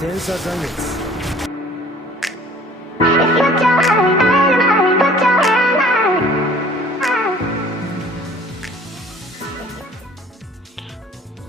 天差残月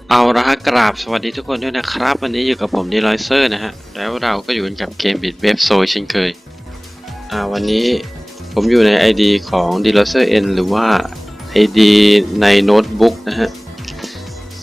เอาละฮะกราบสวัสดีทุกคนด้วยนะครับ วันนี้อยู่กับผมดีลอยเซอร์นะฮะ แล้วเราก็อยู่กันกับเกมบิดเว็บโซเช่นเคย อ่าวันนี้ผมอยู่ใน ID ของ d e l o s e r N หรือว่า ID ในโน้ตบุ๊กนะฮะ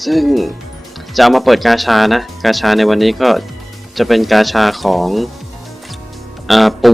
ซึ่งจะเอามาเปิดกาชานะ กาชาในวันนี้ก็จะเป็นกาชาของอาปู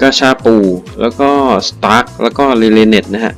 กาชาปูแล้วก็สตาร์แล้วก็ลิเลเนตนะฮะ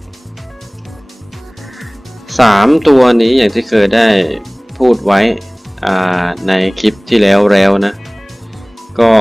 สามตัวนี้อย่างที่เคยได้พูดไว้ในคลิปที่แล้วแล้วนะ ก็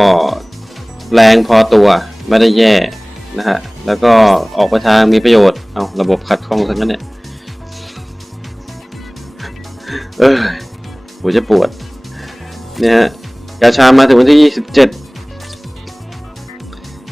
แรงพอตัวไม่ได้แย่นะฮะ แล้วก็ออกไปทางมีประโยชน์ เอาระบบขัดข้องทั้งนั้นเนี่ย เออหัวจะปวดเนี่ยฮะกาชามาถึงวันที่ 27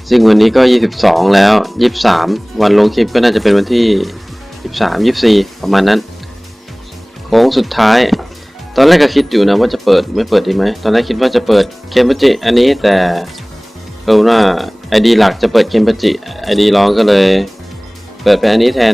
ซึ่งวันนี้ก็ 22 แล้ว 23 วันลงคลิปก็น่าจะเป็นวันที่23 24 ประมาณนั้น โค้งสุดท้าย ตอนแรกก็คิดอยู่นะว่าจะเปิดไม่เปิดดีไหม ตอนแรกคิดว่าจะเปิดเคมปจิอันนี้แต่เออว่าไอดีหลักจะเปิดเคมปจิไอดีรองก็เลย เปิดไปอันนี้แทน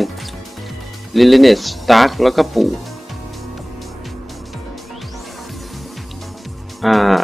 ลิลิเนสสตาร์กแล้วก็ปู่ อ่า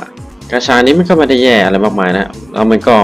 กาชานี้มันก็ไม่ได้แย่อะไรมากมายนะแล้วมันก็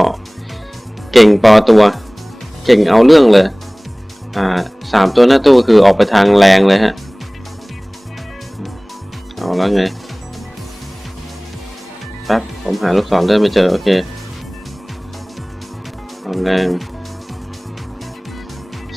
เก่งปอตัว เก่งเอาเรื่องเลย อ่าสามตัวหน้าตู้คือออกไปทางแรงเลยฮะ เอาแล้วไงแป๊บผมหาลูกศรเดินไม่เจอ โอเคเอาแรง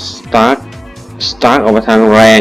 สตาร์ท สตาร์ทออกมาทางแรง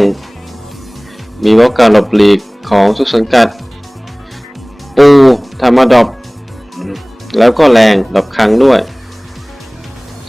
มีวอกการหลบหลีกของทุกสังกัด ปูธรรมดอปแล้วก็แรงดอปครั้งด้วย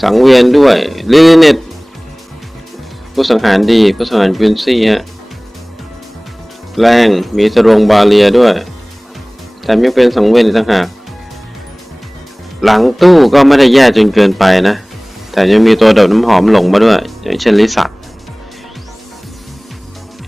สังเวียนด้วยลิลิเน็ตผู้สังหารดี ผู้สังหารวินซี่ฮะแรงมีตรงบาเลียด้วย แต่ไม่เป็นสังเวียนอีกต่างหากหลังตู้ก็ไม่ได้แย่จนเกินไปนะ แต่ยังมีตัวดดน้ำหอมหลงมาด้วย อย่างเช่นลิสัก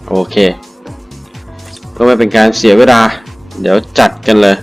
โอเคเพื่อไม่เป็นการเสียเวลา เดี๋ยวจัดกันเลย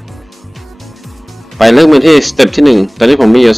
ไปเริ่มกันที่สเต็ปที่ 1 ตอนนี้ผมมีอยู่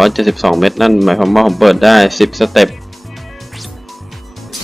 2,272 เม็ดนั่นหมายความว่าผมเปิดได้ 10 สเต็ป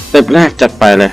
สเต็ปแรกจัดไปเลย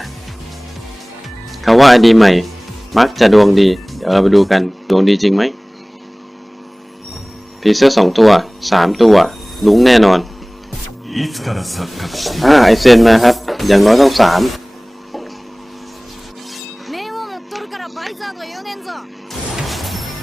คาว่าอดีใหม่ มักจะดวงดี เดี๋ยวเราไปดูกัน ดวงดีจริงไหมพีเซ่อสองตัวสามตัวลุ้งแน่นอนอ่าไอเซนมาครับ อย่างน้อยต้องสาม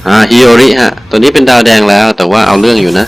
อ่าฮิโอริฮะ ตัวนี้เป็นดาวแดงแล้วแต่ว่าเอาเรื่องอยู่นะ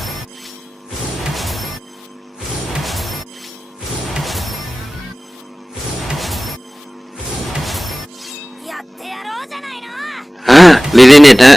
ฮะลิลิเนตฮะ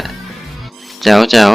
เจ้าเจ้า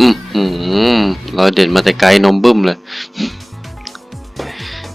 อืมอืมเราเด่นมาแต่ไกลนมบึ้มเลย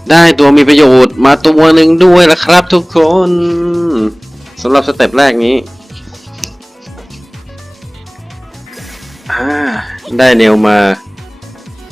ได้ตัวมีประโยชน์มาตัวหนึ่งด้วยละครับทุกคนสำหรับสเต็ปแรกนี้อ่าได้เนวมา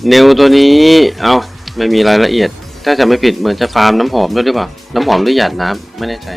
เนวตัวนี้ เอาไม่มีรายละเอียด ถ้าจะไม่ผิดเหมือนจะฟาร์มน้ำหอมด้วยหรือเปล่า น้ำหอมหรือหยาดน้ำไม่แน่ใจ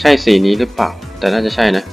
ใช่สีนี้หรือเปล่า แต่น่าจะใช่นะ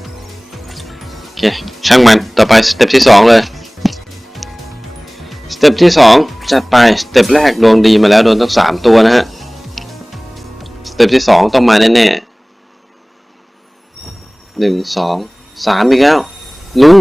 โอเค ช่างมัน ต่อไปสเต็ปที่สองเลยส เต็ปที่ 2 จัดไป สเต็ปแรก ดวงดีมาแล้ว โดนตั้ง 3 ตัวนะฮะ สเต็ปที่ 2 ต้องมาแน่แน่หนึ่งสองสามอีกแล้วลุง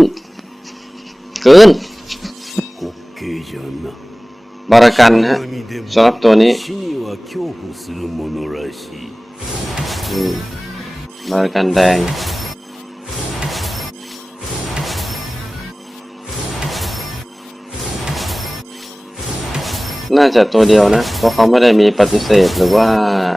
เกิน บารากันฮะสำหรับตัวนี้บารากันแดง น่าจะตัวเดียวนะ เพราะเขาไม่ได้มีปฏิเสธหรือว่า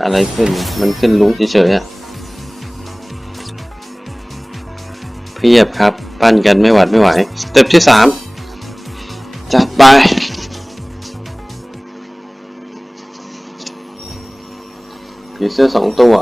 อะไรขึ้น มันขึ้นลุ้งเฉยๆอะเพียบครับ ปั้นกันไม่หวัดไม่ไหว สเต็ปที่สามจัดไป ผีเสื้อสองตัว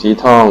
สีทอง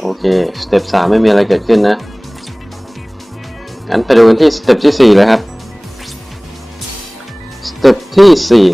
โอเค สเต็ปสามไม่มีอะไรเกิดขึ้นนะงั้นไปดูกันที่สเต็ปที่สี่เลยครับ ที่สี่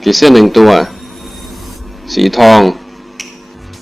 ผีเสื้อหนึ่งตัว สีทอง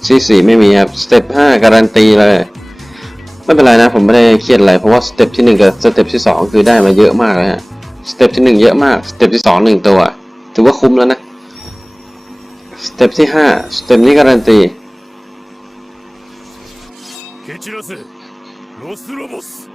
สีสีไม่มีครับ สเต็ปห้าการันตีเลย ไม่เป็นไรนะ ผมไม่ได้เครียดอะไร เพราะว่าสเต็ปที่หนึ่งกับสเต็ปที่สองคือได้มาเยอะมากเลยฮะ สเต็ปที่หนึ่งเยอะมาก สเต็ปที่สองหนึ่งตัว ถือว่าคุ้มแล้วนะ สเต็ปที่ห้าสเต็ปนี้การันตี 蹴散らせロスロボス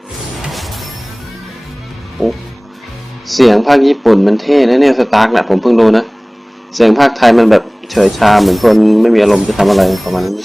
เสียงภาคญี่ปุ่นมันเท่นะเนี่ยสตาร์กนะผมเพิ่งรู้นะ เสียงภาคไทยมันแบบเฉยชาเหมือนคนไม่มีอารมณ์จะทำอะไรประมาณนั้น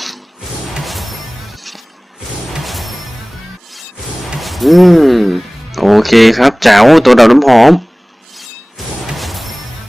อืม โอเคครับแจ๋วตัวดาวน้ำหอม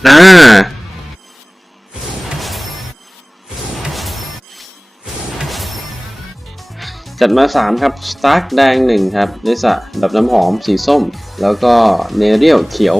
อ่า จัดมา 3 ครับสตาร์กแดง 1 ครับนิสะดับน้ำหอมสีส้ม แล้วก็เนเรียลเขียว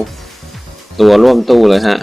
ตัวร่วมตู้เลยฮะ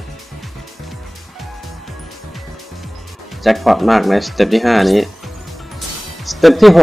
แจ็คพอตมากในสเต็ปที่ 5 นี้ สเต็ปที่ 6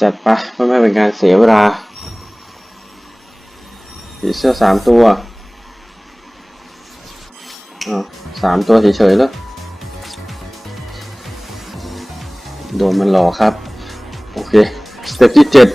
จัดไปเพื่อไม่เป็นการเสียเวลาผีเสื้อสามตัว อ้าวสามตัวเฉยๆแล้ว โดนมันหลอกครับ โอเค สเต็ปที่เจ็ด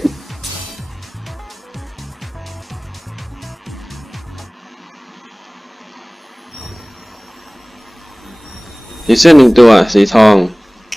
ผีเสื้อหนึ่งตัวสีทอง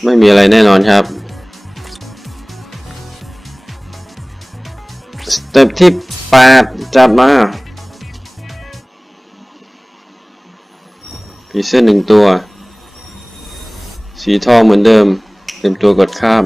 ไม่มีอะไรแน่นอนครับ สเต็ปที่ 8 จัดมาผีเสื้อหนึ่งตัว สีทองเหมือนเดิม ต็มตัวกดข้าม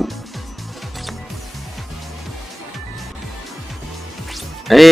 เอ้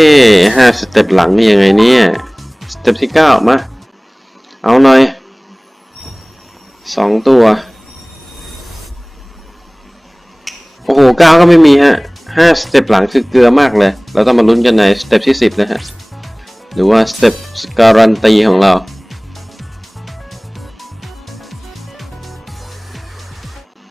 ห้าสเต็ปหลังนี่ยังไงเนี่ย สเต็ปที่9มา เอาหน่อยสองตัว โอ้โหเก้าก็ไม่มีฮะห้าสเต็ปหลังคือเกลือมากเลย เราต้องมาลุ้นกันในสเต็ปที่สิบนะฮะ หรือว่าสเต็ปการันตีของเรา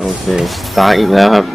โอเคสตาร์อีกแล้วครับ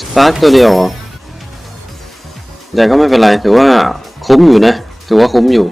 สตาร์ตัวเดียวเหรอแต่ก็ไม่เป็นไรถือว่าคุ้มอยู่นะ ถือว่าคุ้มอยู่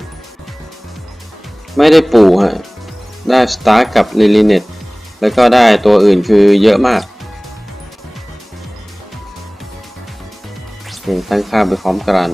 ไม่ได้ปู่ฮะได้สตาร์กับลิลิเนตแล้วก็ได้ตัวอื่นคือเยอะมาก พียงตั้งค่าไปพร้อมกัน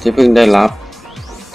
ที่เพิ่งได้รับ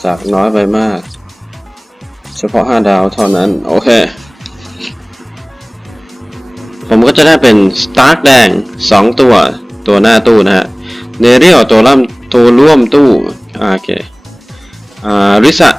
จากน้อยไปมาก เฉพาะ 5 ดาวเท่านั้น โอเค ผมก็จะได้เป็นสตาร์ k แดง 2 ตัวตัวหน้าตู้นะฮะเนเรียลตัวล่ำตัวร่วมตู้โอเคอ่าริสะ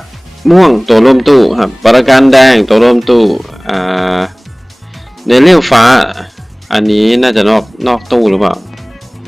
ม่วงตัวร่วมตู้ครับปราการแดงตัวร่วมตู้อ่าเนเรียลฟ้า อันนี้น่าจะนอกนอกตู้หรือเปล่า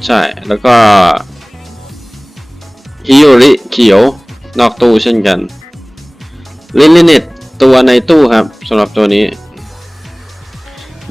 ใช่ แล้วก็ฮิโอริเขียวนอกตู้เช่นกันลิลิเนตตัวในตู้ครับสำหรับตัวนี้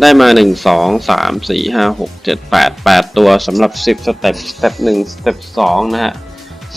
ได้มา 1 2 3 4 5 6 7 8 8 ตัวสำหรับ 10 สเต็ป สเต็ป1สเต็ป2นะฮะ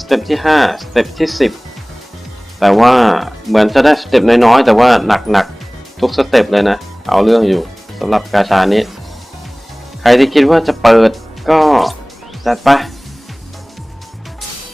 สเต็ปที่ 5 สเต็ปที่ 10 แต่ว่าเหมือนจะได้สเต็ปน้อยๆ แต่ว่าหนักๆ ทุกสเต็ปเลยนะ เอาเรื่องอยู่สำหรับกาชานี้ ใครที่คิดว่าจะเปิดก็ จัดไป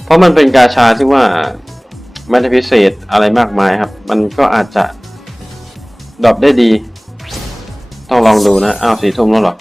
เพราะมันเป็นกาชาที่ว่าไม่ได้พิเศษอะไรมากมายครับ มันก็อาจจะดรอปได้ดี ต้องลองดูนะ อ้าวสี่ทุ่มแล้วหรอ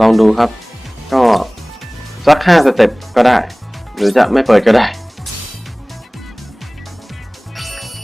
ลองดูครับ ก็สักห้าสเต็ปก็ได้ หรือจะไม่เปิดก็ได้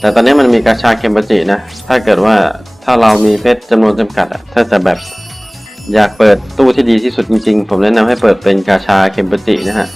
แต่ตอนนี้มันมีกาชาเคมบจินะ ถ้าเกิดว่า ถ้าเรามีเพชรจำนวนจำกัดอะถ้าจะแบบอยากเปิดตู้ที่ดีที่สุดจริงๆ ผมแนะนำให้เปิดเป็นกาชาเคมบจินะฮะ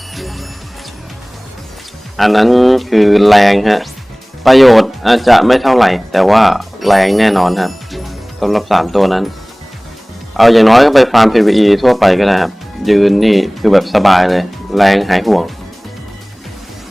อันนั้นคือแรงฮะ ประโยชน์อาจจะไม่เท่าไหร่ แต่ว่าแรงแน่นอนครับสำหรับ 3 ตัวนั้น เอาอย่างน้อยก็ไปฟาร์ม PVE ทั่วไปก็ได้ครับ ยืนนี่คือแบบสบายเลย แรงหายห่วง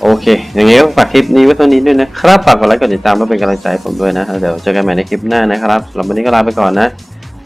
โอเค อย่างงี้ก็ฝากคลิปนี้ไว้เท่านี้ด้วยนะครับ ฝากกดไลค์ กดติดตามเพื่อเป็นกำลังใจให้ผมด้วยนะ เดี๋ยวเจอกันใหม่ในคลิปหน้านะครับสำหรับวันนี้ก็ลาไปก่อนนะ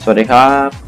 สวัสดีครับ